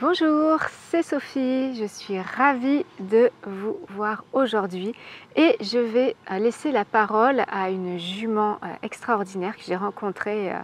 Bonjour, c'est Sophie, je suis ravie de vous voir aujourd'hui et je vais laisser la parole à une jument euh, extraordinaire que j'ai rencontrée euh,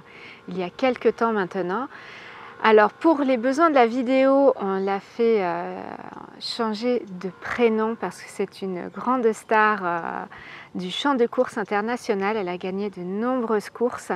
il y a quelques temps maintenant. Alors pour les besoins de la vidéo, on l'a fait euh, changer de prénom parce que c'est une grande star euh, du champ de course international. Elle a gagné de nombreuses courses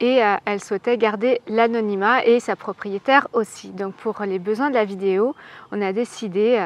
et euh, elle souhaitait garder l'anonymat et sa propriétaire aussi. Donc pour les besoins de la vidéo, on a décidé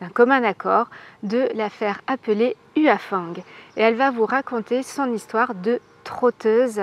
d'un commun accord de la faire appeler Uafang. Et elle va vous raconter son histoire de trotteuse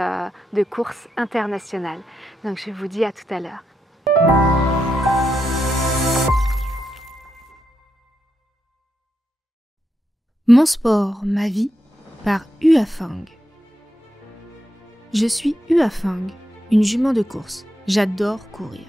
de course internationale. Donc je vous dis à tout à l'heure. Mon sport, ma vie, par Uafang. Je suis Uafang, une jument de course. J'adore courir.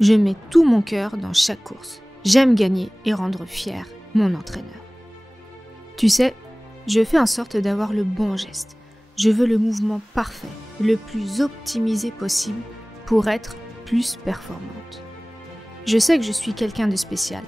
Je mets tout mon cœur dans chaque course. J'aime gagner et rendre fier mon entraîneur. Tu sais, je fais en sorte d'avoir le bon geste. Je veux le mouvement parfait, le plus optimisé possible pour être plus performante. Je sais que je suis quelqu'un de spécial.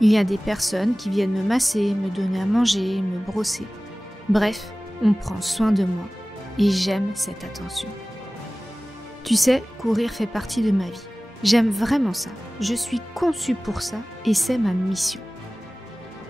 Il y a des personnes qui viennent me masser, me donner à manger, me brosser. Bref, on prend soin de moi et j'aime cette attention. Tu sais, courir fait partie de ma vie. J'aime vraiment ça. Je suis conçue pour ça et c'est ma mission.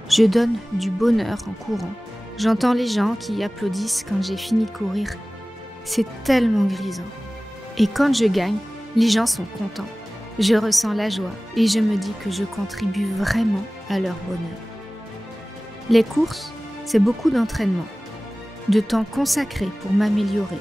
Je donne du bonheur en courant. J'entends les gens qui applaudissent quand j'ai fini de courir. C'est tellement grisant. Et quand je gagne, les gens sont contents. Je ressens la joie et je me dis que je contribue vraiment à leur bonheur. Les courses, c'est beaucoup d'entraînement, de temps consacré pour m'améliorer.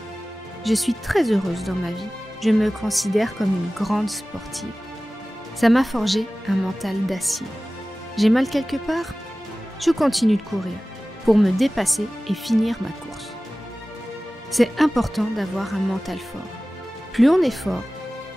Je suis très heureuse dans ma vie. Je me considère comme une grande sportive. Ça m'a forgé un mental d'acier. J'ai mal quelque part? Je continue de courir pour me dépasser et finir ma course. C'est important d'avoir un mental fort. Plus on est fort,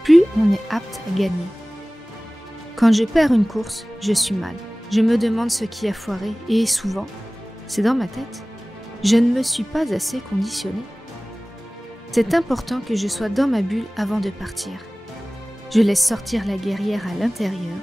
plus on est apte à gagner. Quand je perds une course, je suis mal. Je me demande ce qui a foiré et souvent, c'est dans ma tête. Je ne me suis pas assez conditionnée. C'est important que je sois dans ma bulle avant de partir. Je laisse sortir la guerrière à l'intérieur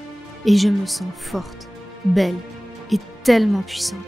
et je me sens forte, belle et tellement puissante.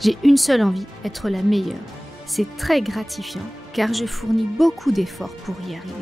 J'ai une seule envie, être la meilleure. C'est très gratifiant car je fournis beaucoup d'efforts pour y arriver.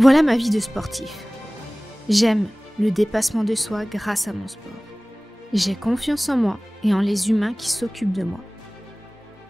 Voilà ma vie de sportif. J'aime le dépassement de soi grâce à mon sport. J'ai confiance en moi et en les humains qui s'occupent de moi.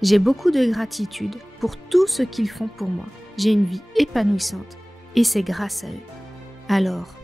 J'ai beaucoup de gratitude pour tout ce qu'ils font pour moi. J'ai une vie épanouissante et c'est grâce à eux. Alors,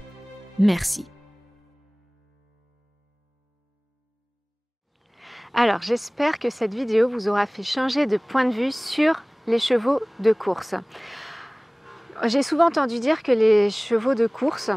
merci. Alors, j'espère que cette vidéo vous aura fait changer de point de vue sur les chevaux de course. J'ai souvent entendu dire que les chevaux de course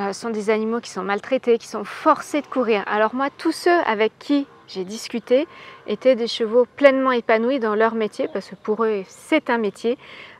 euh, sont des animaux qui sont maltraités, qui sont forcés de courir. Alors moi, tous ceux avec qui j'ai discuté étaient des chevaux pleinement épanouis dans leur métier, parce que pour eux, c'est un métier.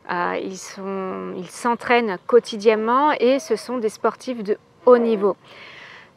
Euh, ils s'entraînent quotidiennement et ce sont des sportifs de haut niveau.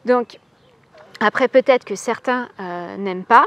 Donc, après, peut-être que certains euh, n'aiment pas,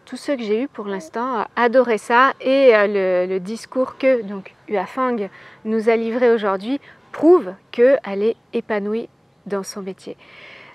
tous ceux que j'ai eus pour l'instant adoraient ça et euh, le, discours que donc Uafang nous a livré aujourd'hui prouve qu'elle est épanouie dans son métier.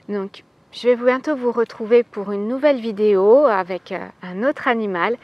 Donc je vais bientôt vous retrouver pour une nouvelle vidéo avec euh, un autre animal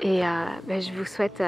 et euh, ben, je vous souhaite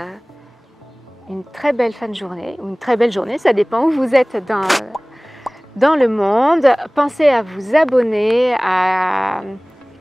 une très belle fin de journée ou une très belle journée, ça dépend où vous êtes dans, dans le monde. Pensez à vous abonner, à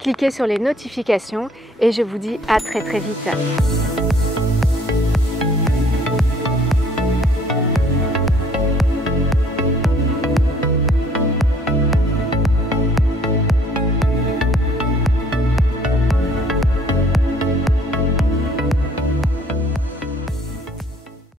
cliquez sur les notifications et je vous dis à très très vite.